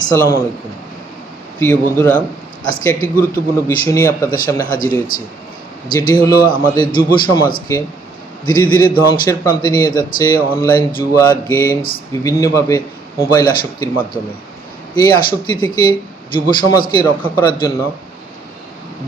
আসসালামু আলাইকুম। প্রিয় বন্ধুরা, আজকে একটি গুরুত্বপূর্ণ বিষয় নিয়ে আপনাদের সামনে হাজির হয়েছি। যেটি হলো আমাদের যুব সমাজকে ধীরে ধীরে ধ্বংসের প্রান্তে নিয়ে যাচ্ছে অনলাইন জুয়া, গেমস, বিভিন্নভাবে মোবাইল আসক্তির মাধ্যমে। এই আসক্তি থেকে যুব সমাজকে রক্ষা করার জন্য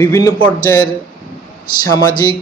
বিভিন্ন পর্যায়ের সামাজিক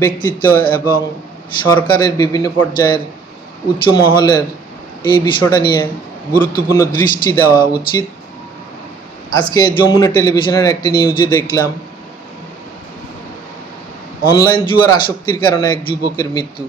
ব্যক্তিত্ব এবং সরকারের বিভিন্ন পর্যায়ের উচ্চ মহলের এই বিষয়টা নিয়ে গুরুত্বপূর্ণ দৃষ্টি দেওয়া উচিত। আজকে যমুনা টেলিভিশনের একটি নিউজে দেখলাম অনলাইন জুয়ার আসক্তির কারণে এক যুবকের মৃত্যু।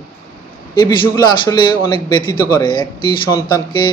এই বিষয়গুলো আসলে অনেক ব্যথিত করে। একটি সন্তানকে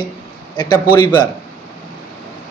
একটা পরিবার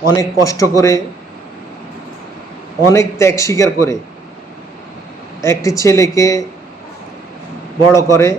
অনেক কষ্ট করে, অনেক ত্যাগ স্বীকার করে একটি ছেলেকে বড় করে,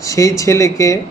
সেই ছেলেকে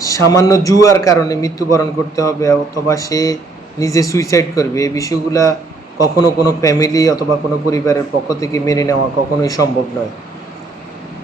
সামান্য জুয়ার কারণে মৃত্যুবরণ করতে হবে অথবা সে নিজে সুইসাইড করবে। এই বিষয়গুলা কখনো কোনো ফ্যামিলি অথবা কোনো পরিবারের পক্ষ থেকে মেনে নেওয়া কখনোই সম্ভব নয়।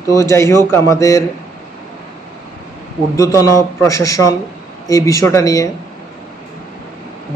তো যাই হোক, আমাদের ঊর্ধ্বতন প্রশাসন এই বিষয়টা নিয়ে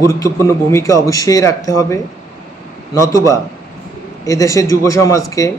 গুরুত্বপূর্ণ ভূমিকা অবশ্যই রাখতে হবে। নতুবা এদেশের যুব সমাজকে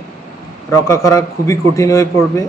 রক্ষা করা খুবই কঠিন হয়ে পড়বে।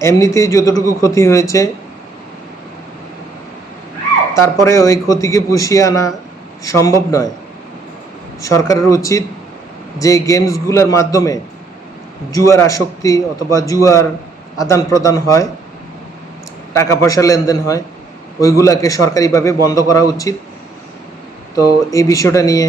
এমনিতেই যতটুকু ক্ষতি হয়েছে তারপরে ওই ক্ষতিকে পুষিয়ে আনা সম্ভব নয়। সরকারের উচিত যে গেমসগুলোর মাধ্যমে জুয়ার আসক্তি অথবা জুয়ার আদান প্রদান হয় টাকা পয়সা লেনদেন হয়, ওইগুলাকে সরকারিভাবে বন্ধ করা উচিত। তো এই বিষয়টা নিয়ে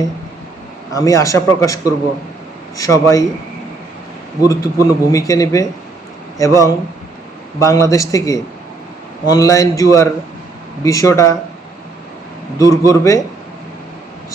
আমি আশা প্রকাশ করব, সবাই গুরুত্বপূর্ণ ভূমিকা নেবে এবং বাংলাদেশ থেকে অনলাইন জুয়ার বিষয়টা দূর করবে,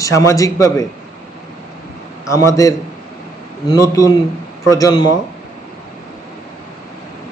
সামাজিকভাবে আমাদের নতুন প্রজন্ম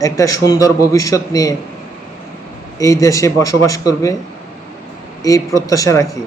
একটা সুন্দর ভবিষ্যৎ নিয়ে এই দেশে বসবাস করবে, এই প্রত্যাশা রাখি।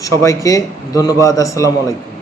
সবাইকে ধন্যবাদ, আসসালামু আলাইকুম।